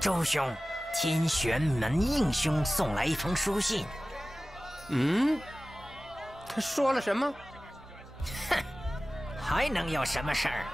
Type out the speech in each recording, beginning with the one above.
周兄，天玄门应兄送来一封书信。嗯，他说了什么？哼，还能有什么事儿？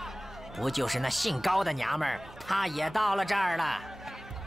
不就是那姓高的娘们儿，她也到了这儿了。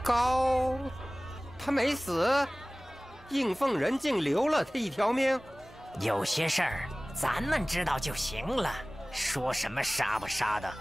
高，他没死，应凤人竟留了他一条命。有些事儿咱们知道就行了，说什么杀不杀的，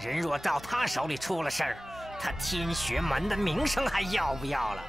人若到他手里出了事儿，他天学门的名声还要不要了？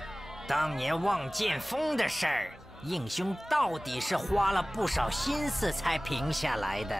当年望剑峰的事儿，应兄到底是花了不少心思才平下来的。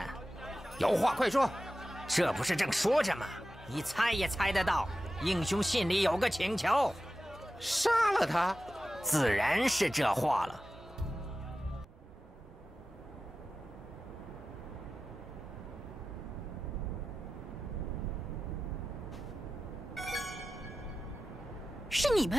有话快说。这不是正说着吗？你猜也猜得到，应兄信里有个请求，杀了他，自然是这话了。是你们？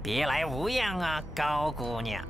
别来无恙啊，高姑娘，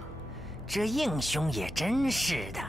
这应兄也真是的。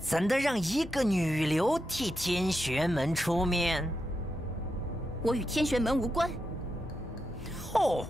怎的让一个女流替天玄门出面？我与天玄门无关。哦，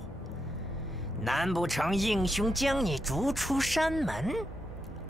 难不成应兄将你逐出山门？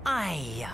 哎呀，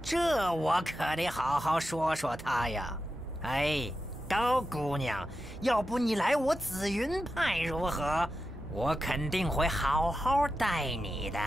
这我可得好好说说他呀！哎，高姑娘，要不你来我紫云派如何？我肯定会好好待你的。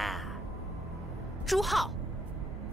朱浩。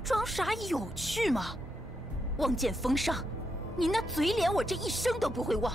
装傻有趣吗？望见风上，你那嘴脸我这一生都不会忘。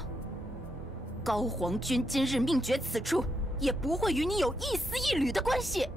高皇君今日命绝此处，也不会与你有一丝一缕的关系。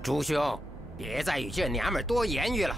朱兄，别再与这娘们多言语了，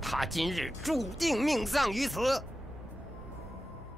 她今日注定命丧于此。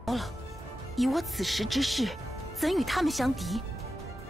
糟了，以我此时之势，怎与他们相敌？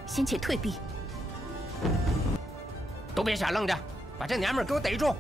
先且退避。都别傻愣着！把这娘们给我逮住！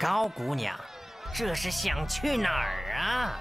高姑娘，这是想去哪儿啊？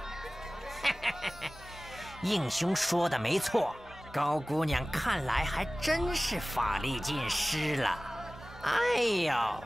应兄说的没错，高姑娘看来还真是法力尽失了。哎呦，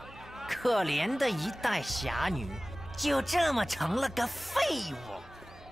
可怜的一代侠女，就这么成了个废物。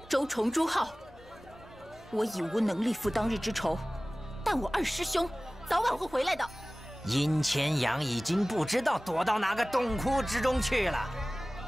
周崇朱浩，我已无能力复当日之仇，但我二师兄早晚会回来的。殷千阳已经不知道躲到哪个洞窟之中去了，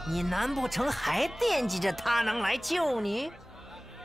你难不成还惦记着他能来救你？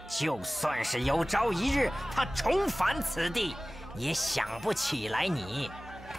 就算是有朝一日他重返此地，也想不起来你。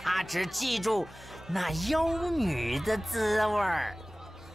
他只记住那妖女的滋味儿。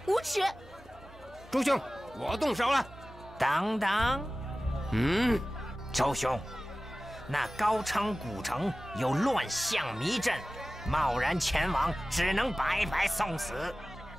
无耻！周兄，我动手了。等等，嗯，周兄。那高昌古城有乱象迷阵，贸然前往只能白白送死。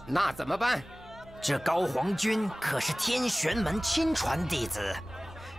那怎么办？这高皇君可是天玄门亲传弟子，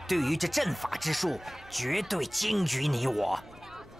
对于这阵法之术，绝对精于你我。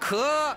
可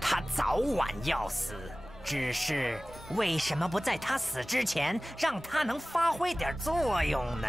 他早晚要死，只是为什么不在他死之前让他能发挥点作用呢？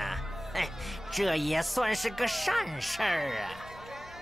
哎，这也算是个善事儿啊。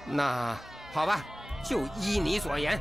那好吧，就依你所言。